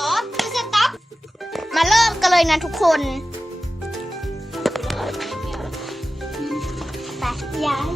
ต็อปกดสต็อปมาเริ่มกันเลยนะทุกคนไปย้าย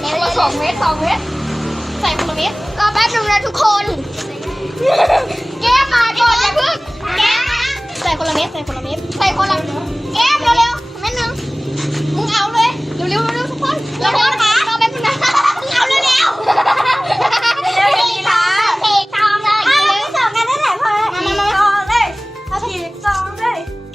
แล้วสองเม็ดสองเม็ดใส่คนละเม็ดก็แป๊บนึงนะทุกคนแก้มมาก่อนอย่าพึ่งแก้มมาใส่คนละเม็ดใส่คนละเม็ดใส่คน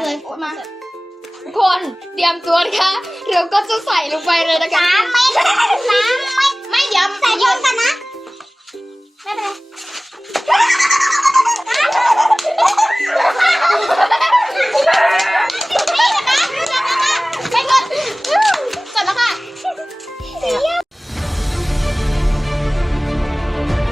เอาเลยโอ๊ตมา ทุกคนเตรียมตัวนะคะเดี๋ยวก็จะใส่ลงไปเลยนะคะสามเม็ดสามเม็ดไม่เดี๋ยวใส่พร้อมกันนะ ไม่เป็นไร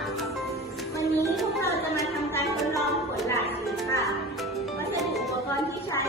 ามค่ะวันนี้พวกเราจะมาทำการทดลองผลหลากสีค่ะ วัสดุอุปกรณ์ที่ใช้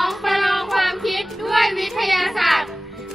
องประลองความคิดด้วยวิทยาศาสตร์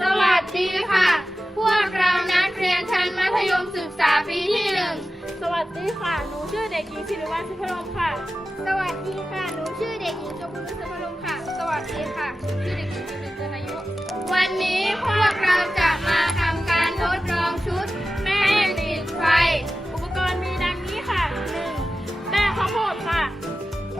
สวัสดีค่ะ พวกเรานักเรียนชั้นมัธยมศึกษาปีที่หนึ่ง สวัสดีค่ะ หนูชื่อเด็กหญิงศิริวัลสุพรมค่ะ สวัสดีค่ะ หนูชื่อเด็กหญิงชมพูนุสพรมค่ะ สวัสดีค่ะ ชื่อเด็กหญิงจุลินจันทร์อายุ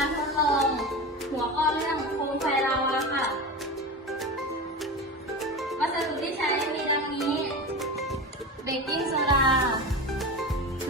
นี้จะมาทดลอง หัวข้อเรื่องโคมไฟลาวาค่ะ วัสดุที่ใช้มีดังนี้ เบกกิ้งโซดา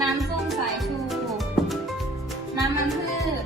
น้ำส้มสายชู น้ำมันพืช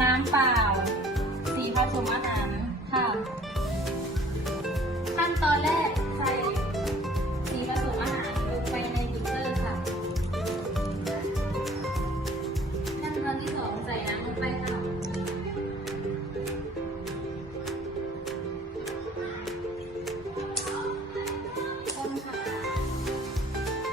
น้ำเปล่า สีผสมอาหารค่ะ ขั้นตอนแรก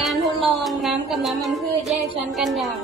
การทดลองน้ำกับน้ำมันพืชแยกชั้นกันอย่าง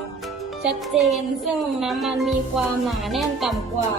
ชัดเจน ซึ่งน้ำมันมีความหนาแน่นต่ำกว่า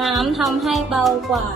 น้ำทำให้เบากว่า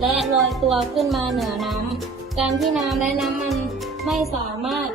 และลอยตัวขึ้นมาเหนือน้ำการที่น้ำและน้ำมันไม่สามารถ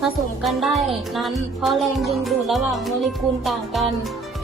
ผสมกันได้นั้น เพราะแรงดึงดูดระหว่างโมเลกุลต่างกัน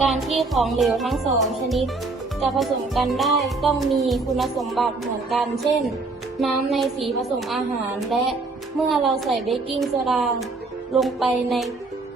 การที่ของเหลวทั้งสองชนิด จะผสมกันได้ต้องมีคุณสมบัติเหมือนกัน เช่น น้ำในสีผสมอาหารและ เมื่อเราใส่เบกกิ้งโซดาลงไปใน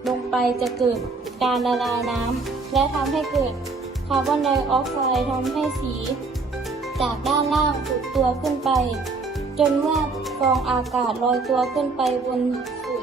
ลงไปจะเกิดการละลายน้ำและทำให้เกิดคาร์บอนไดออกไซด์ทำให้สี จากด้านล่างถูกตัวขึ้นไป จนเมื่อฟองอากาศลอยตัวขึ้นไปบนสุด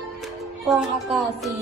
ฟองอากาศสี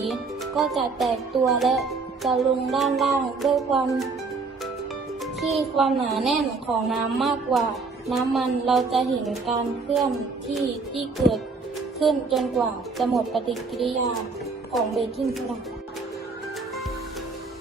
ก็จะแตกตัวและจะลงด้านล่างด้วยความที่ความหนาแน่นของน้ำมากกว่าน้ำมันเราจะเห็นการเคลื่อนที่ที่เกิด ขึ้นจนกว่าจะหมดปฏิกิริยาของเบกกิ้งโซดา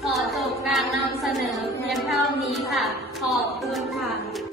ขอจบการนำเสนอเพียงเท่านี้ค่ะ ขอบคุณค่ะ